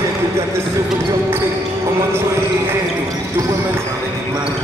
identity. Got the silver gold click on my 28 handle. The women trying to get mine.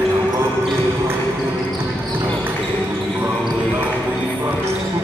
And I'm broken, broken. I don't care who you are, where you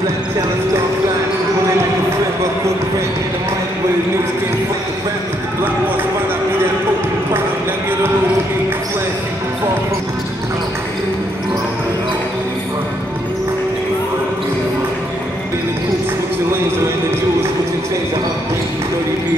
black talent, start flying. When I make a flip, I put break in the mic. Where the news can't fight the rap. The block was spot, I be that open product. Now get a little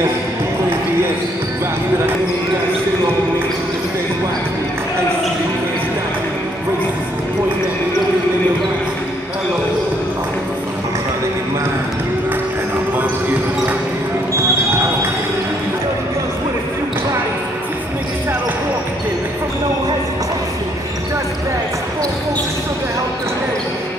gwleidyddiaeth, gwleidyddiaeth, fawr yn ni.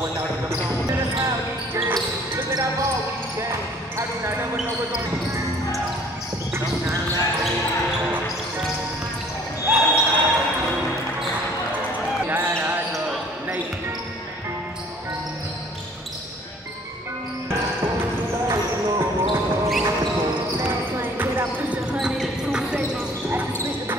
rolling out. Look at how. Look at how we know what's on Sometimes I